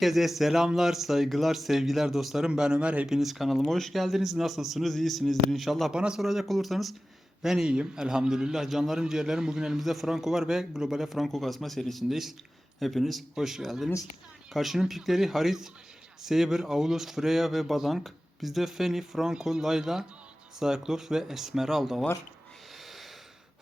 Herkese selamlar, saygılar, sevgiler dostlarım. Ben Ömer. Hepiniz kanalıma hoş geldiniz. Nasılsınız? İyisinizdir inşallah. Bana soracak olursanız ben iyiyim. Elhamdülillah. Canlarım, ciğerlerim. Bugün elimizde Franco var ve Globale Franco kasma serisindeyiz. Hepiniz hoş geldiniz. Karşının pikleri Harit, Saber, Aulus, Freya ve Badank. Bizde Feni, Franco, Layla, Cyclops ve Esmeralda var.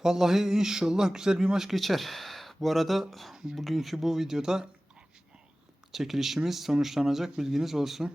Vallahi inşallah güzel bir maç geçer. Bu arada bugünkü bu videoda çekilişimiz sonuçlanacak bilginiz olsun.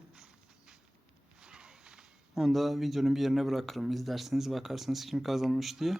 Onu da videonun bir yerine bırakırım. İzlerseniz bakarsınız kim kazanmış diye.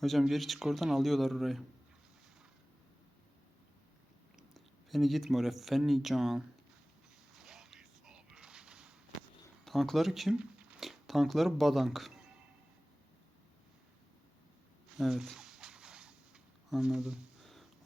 Hocam geri çık oradan alıyorlar orayı. Feni gitme oraya. Feni can. Tankları kim? Tankları Badank. Evet. Anladım.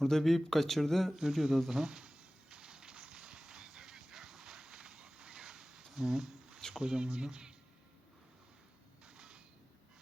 Orada bir ip kaçırdı. Ölüyordu daha. Tamam. Çık hocam oradan.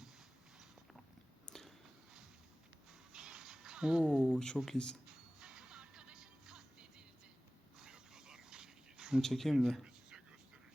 Oo çok iyisin. Şunu çekeyim de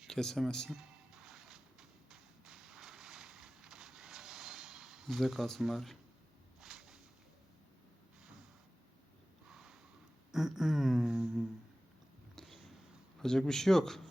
kesemezsin. Bize kalsın bari. Yapacak bir şey yok.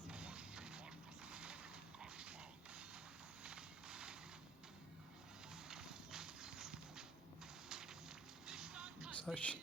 Sakin.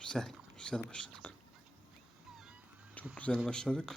Güzel. Güzel başladık. Çok güzel başladık.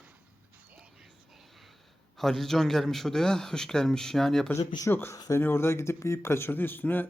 Halil Can gelmiş odaya. Hoş gelmiş. Yani yapacak bir şey yok. Feni orada gidip bir ip kaçırdı üstüne.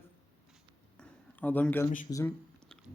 Adam gelmiş bizim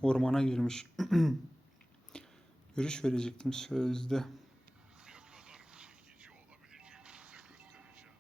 ormana girmiş. Görüş verecektim sözde.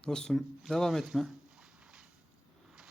Dostum devam etme.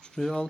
Şurayı al.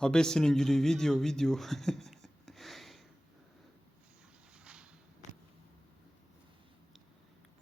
Abesinin gülü video video.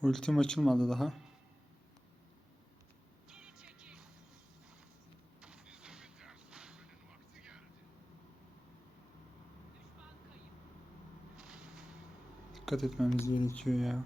Ultim açılmadı daha. Dikkat etmemiz gerekiyor ya.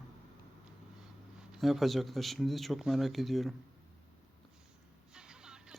Ne yapacaklar şimdi çok merak ediyorum.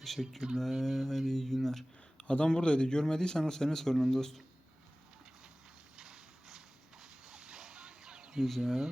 Teşekkürler, iyi günler. Adam buradaydı. Görmediysen o senin sorunun dostum. Güzel.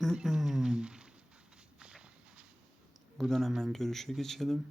Buradan hemen görüşe geçelim.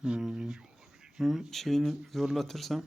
Hmm. Bunun şeyini zorlatırsam.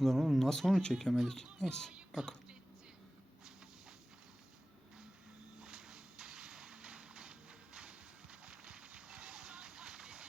Ulan oğlum nasıl onu çekemedik? Neyse bak.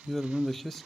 Güzel bunu da kes.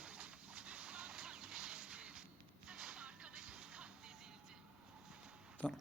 Tamam.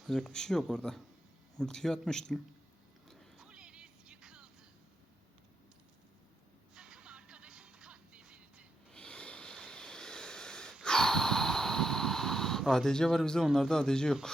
Yapacak bir şey yok orada. Ultiyi atmıştım. ADC var bizde onlarda ADC yok.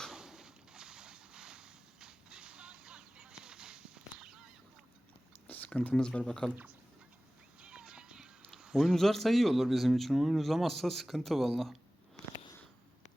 Sıkıntımız var bakalım. Oyun uzarsa iyi olur bizim için. Oyun uzamazsa sıkıntı valla.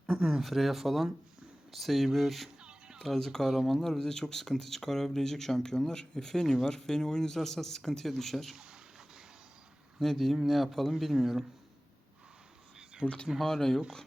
Freya falan Saber tarzı kahramanlar bize çok sıkıntı çıkarabilecek şampiyonlar. E, Feni var. Feni oyun uzarsa sıkıntıya düşer. Ne diyeyim ne yapalım bilmiyorum. Ultim hala yok.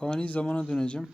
Fani zamana döneceğim.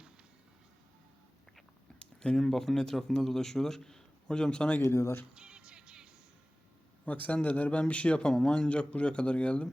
Benim buff'ın etrafında dolaşıyorlar. Hocam sana geliyorlar. Bak sen de der ben bir şey yapamam. Ancak buraya kadar geldim.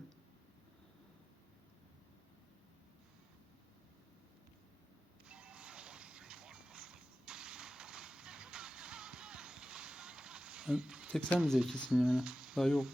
Ben- Tek sen mi zekisin yani? Daha yok.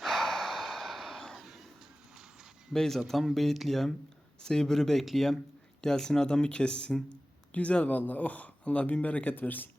Base atam, baitleyem, Saber'ı bekleyem. Gelsin adamı kessin. Güzel vallahi. Oh Allah bin bereket versin.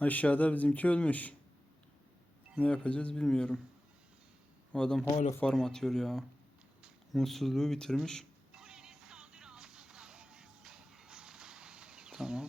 Aşağıda bizimki ölmüş. Ne yapacağız bilmiyorum. O adam hala farm atıyor ya. Umutsuzluğu bitirmiş. Tamam.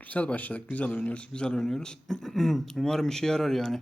Güzel başladık. Güzel oynuyoruz. Güzel oynuyoruz. Umarım işe yarar yani.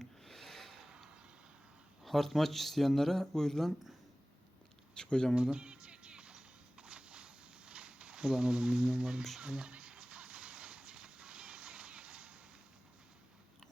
Hard maç isteyenlere o yüzden çıkacağım oradan. Ulan oğlum milyon varmış ya.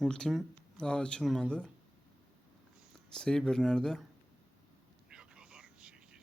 Ultim daha açılmadı. Saber nerede?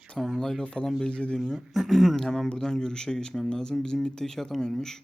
Tamam Layla falan base'e dönüyor. Hemen buradan görüşe geçmem lazım. Bizim middeki adam ölmüş.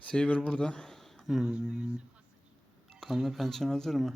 Saber burada. Hmm. Kanlı pençen hazır mı?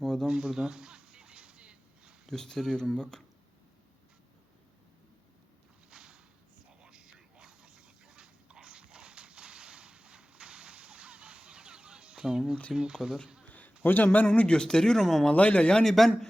Bu adam burada. Gösteriyorum bak. Tamam ultim bu kadar. Hocam ben onu gösteriyorum ama Layla yani ben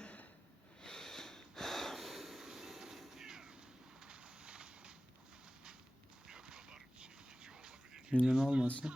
Milyon olmasın.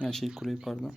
Ya şey kuleyi pardon.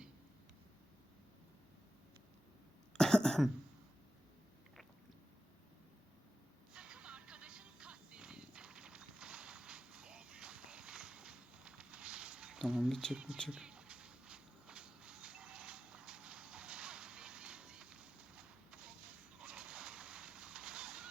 Çık bir çık.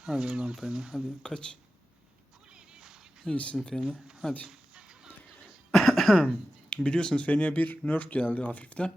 Hadi lan Feni hadi kaç. İyisin Feni hadi. Biliyorsunuz Feni'ye bir nerf geldi hafiften.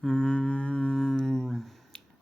Hmm,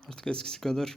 artık eskisi kadar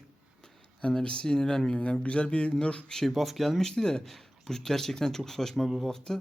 enerjisi yenilenmiyor. Yani güzel bir nerf şey buff gelmişti de bu gerçekten çok saçma bir buff'tı.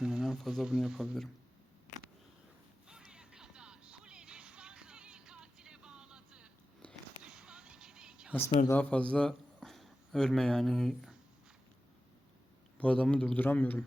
Yani en fazla bunu yapabilirim. Aslında daha fazla ölme yani. Bu adamı durduramıyorum.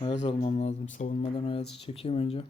Ayaz almam lazım. Savunmadan Ayaz'ı çekeyim önce.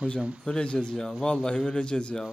Hocam öleceğiz ya. Vallahi öleceğiz ya.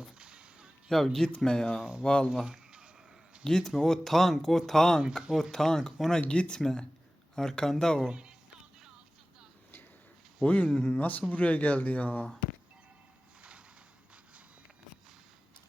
Ya gitme ya. Vallahi. Gitme. O tank, o tank, o tank. Ona gitme. Arkanda o. Oyun nasıl buraya geldi ya?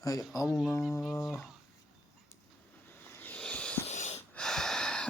Hay Allah.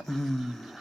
Hmm,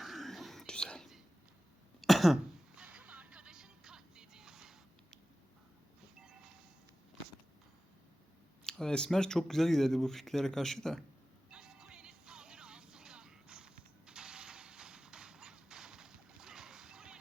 Esmer çok güzel giderdi bu fikrlere karşı da.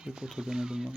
Tek oto denedim valla.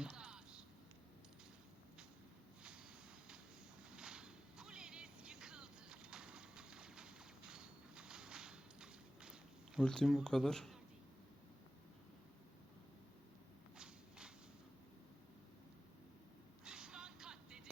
Ultim bu kadar.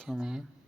Tamam.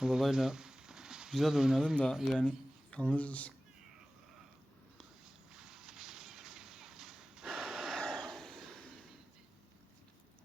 Havalayla güzel oynadım da yani yalnız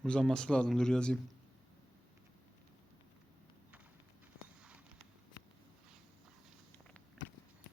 uzanması lazım. Dur yazayım.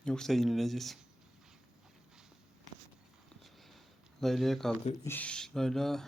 Yoksa yenileceğiz. Layla'ya kaldı. İş Layla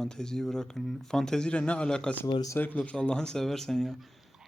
Fanteziyi bırakın. Fanteziyle ne alakası var? Cyclops Allah'ını seversen ya.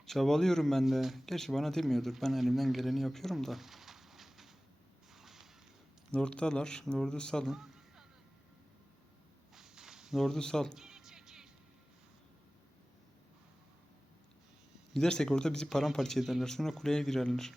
Çabalıyorum ben de. Gerçi bana demiyordur. Ben elimden geleni yapıyorum da. Lord'dalar. Lord'u salın. Lord'u sal. Gidersek orada bizi paramparça ederler. Sonra kuleye girerler.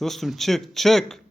Dostum çık çık.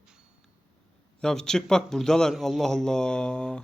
Ya çık bak buradalar. Allah Allah.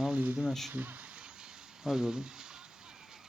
Al yedim her şeyi. Hadi oğlum.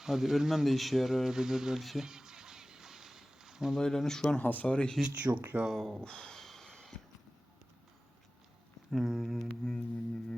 Hadi ölmem de işe yarayabilir belki. Alayların şu an hasarı hiç yok ya. Hmm.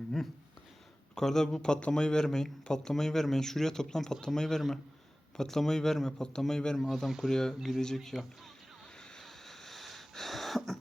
Yukarıda bu patlamayı vermeyin. Patlamayı vermeyin. Şuraya toplan patlamayı verme. Patlamayı verme. Patlamayı verme. Adam kuraya girecek ya.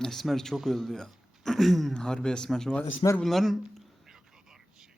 Esmer çok öldü ya. Harbi Esmer. Esmer bunların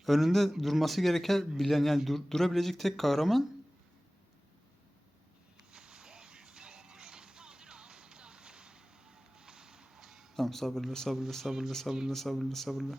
önünde durması gereken bilen yani dur- durabilecek tek kahraman. Tamam sabırlı sabırlı sabırlı sabırlı sabırlı sabırlı.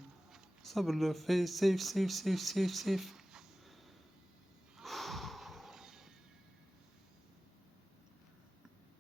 Sabırlı. Fe- Safe safe safe safe safe.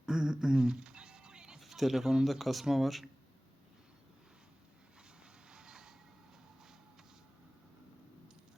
Hafif telefonumda kasma var.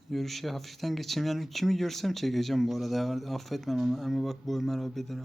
Yürüyüşe hafiften geçeyim. Yani kimi görsem çekeceğim bu arada. Affetmem ama. Ama bak bu Ömer abidir.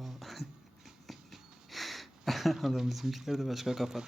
Adam bizimkiler de başka kafada.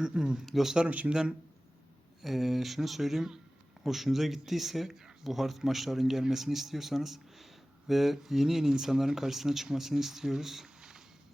Dostlarım şimdiden eee, şunu söyleyeyim. Hoşunuza gittiyse bu hard maçların gelmesini istiyorsanız ve yeni yeni insanların karşısına çıkmasını istiyoruz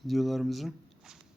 videolarımızın.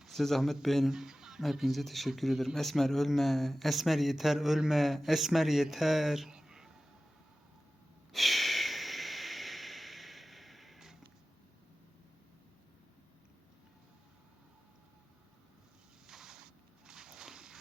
Size zahmet beğenin. Hepinize teşekkür ederim. Esmer ölme. Esmer yeter ölme. Esmer yeter.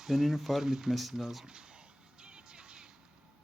Benim farm bitmesi lazım.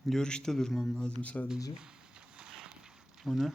Görüşte durmam lazım sadece. O ne?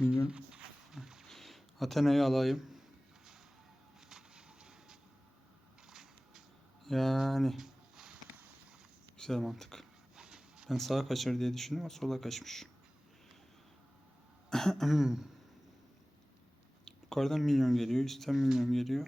Milyon. Athena'yı alayım. Yani. Güzel mantık. Ben sağa kaçar diye düşündüm ama sola kaçmış. Yukarıdan minyon geliyor. Üstten minyon geliyor.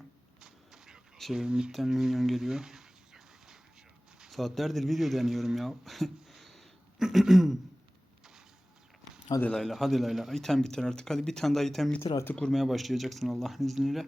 Şey midden minyon geliyor. Saatlerdir video deniyorum ya. hadi Layla, hadi Layla. İtem bitir artık. Hadi bir tane daha item bitir artık vurmaya başlayacaksın Allah'ın izniyle.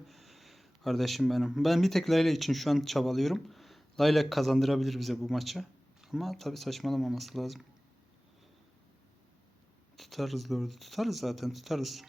Kardeşim benim. Ben bir tek Layla için şu an çabalıyorum. Layla kazandırabilir bize bu maçı. Ama tabi saçmalamaması lazım. Tutarız Lord'u. Tutarız zaten tutarız.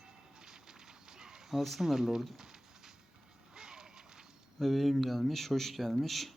Alsınlar Lord'u. Bebeğim gelmiş. Hoş gelmiş.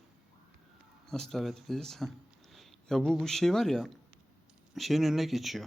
Nasıl davet edeceğiz? Heh. Ya bu bu şey var ya. Şeyin önüne geçiyor.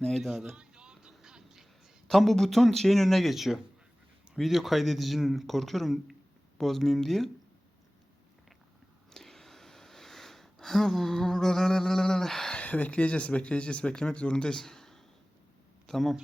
Neydi adı? Tam bu buton şeyin önüne geçiyor. Video kaydedicinin korkuyorum bozmayayım diye. Bekleyeceğiz, bekleyeceğiz, beklemek zorundayız. Tamam.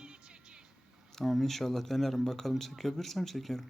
Tamam inşallah denerim. Bakalım çekebilirsem çekerim.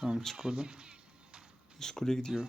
Tamam çık oradan. Üst kule gidiyor.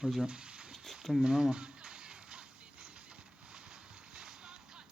Hocam tuttum bunu ama.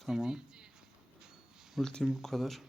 Tamam. Ultim bu kadar.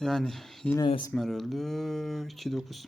Yani yine Esmer öldü. 2-9.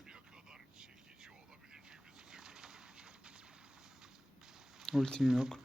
Ultim yok.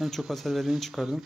En çok hasar vereni çıkardım.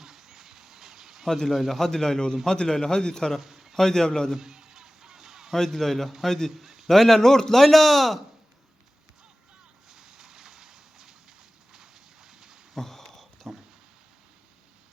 Hadi Layla, hadi Layla oğlum. Hadi Layla, hadi Tara. Haydi evladım. Haydi Layla, haydi. Layla Lord, Layla! Oh, tamam.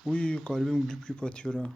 Uy kalbim güp güp atıyor ha.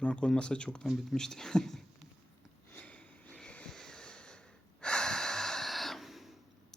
Frank olmasa çoktan bitmişti.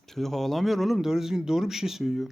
Çocuk ağlamıyor oğlum. Doğru düzgün doğru bir şey söylüyor.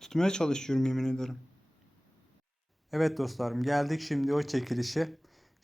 Tutmaya çalışıyorum yemin ederim. Evet dostlarım geldik şimdi o çekilişe.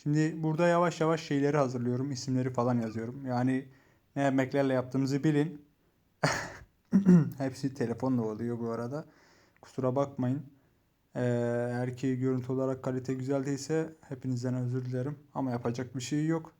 Şimdi burada yavaş yavaş şeyleri hazırlıyorum. isimleri falan yazıyorum. Yani ne emeklerle yaptığımızı bilin. Hepsi telefonla oluyor bu arada. Kusura bakmayın. Ee, eğer ki görüntü olarak kalite güzel değilse hepinizden özür dilerim. Ama yapacak bir şey yok.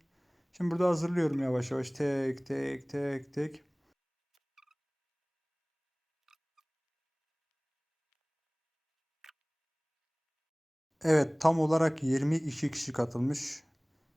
Şimdi burada hazırlıyorum yavaş yavaş tek tek tek tek. Evet tam olarak 22 kişi katılmış.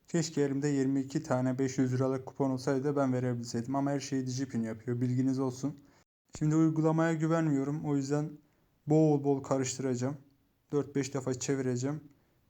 Keşke elimde 22 tane 500 liralık kupon olsaydı ben verebilseydim ama her şeyi Digipin yapıyor bilginiz olsun. Şimdi uygulamaya güvenmiyorum o yüzden bol bol karıştıracağım. 4-5 defa çevireceğim.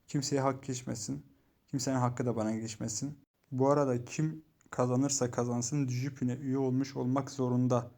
Kimseye hak geçmesin. Kimsenin hakkı da bana geçmesin. Bu arada kim kazanırsa kazansın Digipin'e üye olmuş olmak zorunda.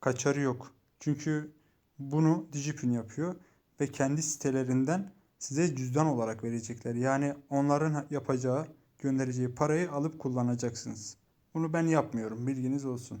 Kaçarı yok. Çünkü bunu Digipin yapıyor ve kendi sitelerinden size cüzdan olarak verecekler. Yani onların yapacağı, göndereceği parayı alıp kullanacaksınız. Bunu ben yapmıyorum, bilginiz olsun.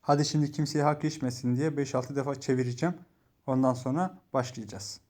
Hadi şimdi kimseye hak geçmesin diye 5-6 defa çevireceğim. Ondan sonra başlayacağız.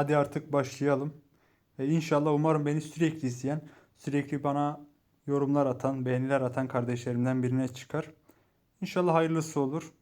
Hadi artık başlayalım. Ve inşallah umarım beni sürekli izleyen, sürekli bana yorumlar atan, beğeniler atan kardeşlerimden birine çıkar. İnşallah hayırlısı olur.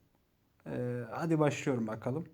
Ee, hadi başlıyorum bakalım.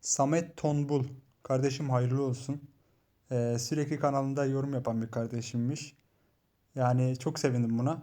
Samet Tonbul. Kardeşim hayırlı olsun. Ee, sürekli kanalında yorum yapan bir kardeşimmiş. Yani çok sevindim buna.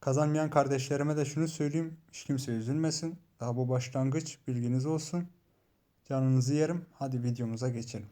Kazanmayan kardeşlerime de şunu söyleyeyim. Hiç kimse üzülmesin. Daha bu başlangıç bilginiz olsun. Canınızı yerim. Hadi videomuza geçelim.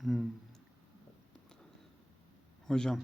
Hmm. Hocam.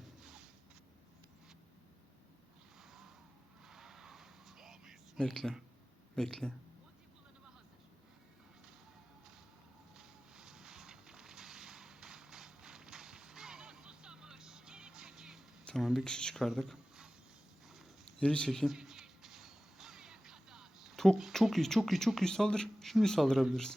Bekle. Bekle. Tamam bir kişi çıkardık. Geri çekin. Çok çok iyi çok iyi çok iyi saldır. Şimdi saldırabilirsin.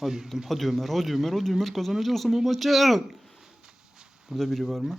Hadi dedim. Hadi Ömer hadi Ömer hadi Ömer kazanacaksın bu maçı. Burada biri var mı?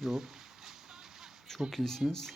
Yok. Çok iyisiniz.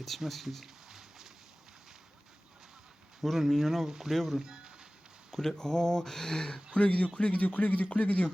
Yetişmez ki. Vurun minyona vur, kuleye vurun. Kule aa kule gidiyor kule gidiyor kule gidiyor kule gidiyor.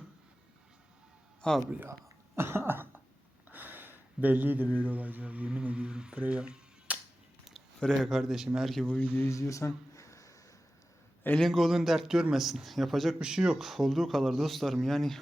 Abi ya. Belliydi böyle olacağı yemin ediyorum. Freya. Freya kardeşim eğer ki bu videoyu izliyorsan elin kolun dert görmesin. Yapacak bir şey yok. Olduğu kadar dostlarım yani.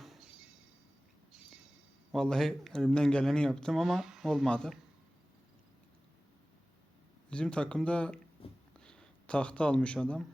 Vallahi elimden geleni yaptım ama olmadı. Bizim takımda tahta almış adam.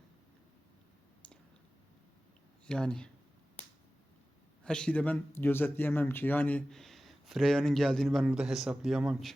Yani her şeyi de ben gözetleyemem ki. Yani Freya'nın geldiğini ben burada hesaplayamam ki.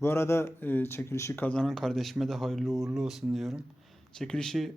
Bu arada e, çekilişi kazanan kardeşime de hayırlı uğurlu olsun diyorum. Çekilişi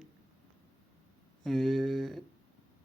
e,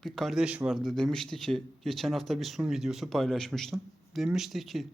bir kardeş vardı. Demişti ki geçen hafta bir sun videosu paylaşmıştım. Demişti ki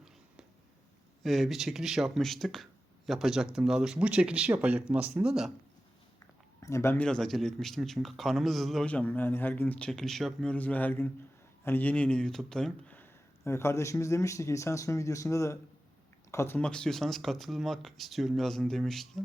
e, bir çekiliş yapmıştık. Yapacaktım daha doğrusu. Bu çekilişi yapacaktım aslında da. Ya ben biraz acele etmiştim çünkü kanımız hızlı hocam. Yani her gün çekiliş yapmıyoruz ve her gün yani yeni yeni YouTube'dayım. Ee, kardeşimiz demişti ki sen son videosunda da katılmak istiyorsanız katılmak istiyorum yazın demişti.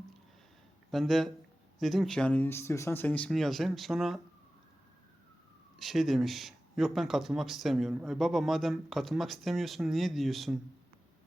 Ben de dedim ki yani istiyorsan senin ismini yazayım. Sonra şey demiş. Yok ben katılmak istemiyorum. E baba madem katılmak istemiyorsun niye diyorsun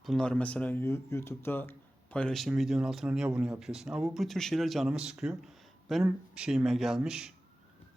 bunları mesela YouTube'da paylaştığım videonun altına niye bunu yapıyorsun? Ama bu, tür şeyler canımı sıkıyor benim şeyime gelmiş.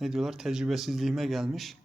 Ne diyorlar? Tecrübesizliğime gelmiş.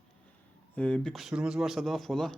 Ee, bir kusurumuz varsa daha fola.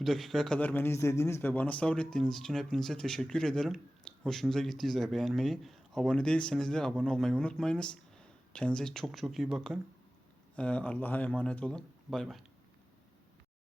Bu dakikaya kadar beni izlediğiniz ve bana sabrettiğiniz için hepinize teşekkür ederim. Hoşunuza gittiyse beğenmeyi, abone değilseniz de abone olmayı unutmayınız. Kendinize çok çok iyi bakın. Ee, Allah'a emanet olun. Bay bay.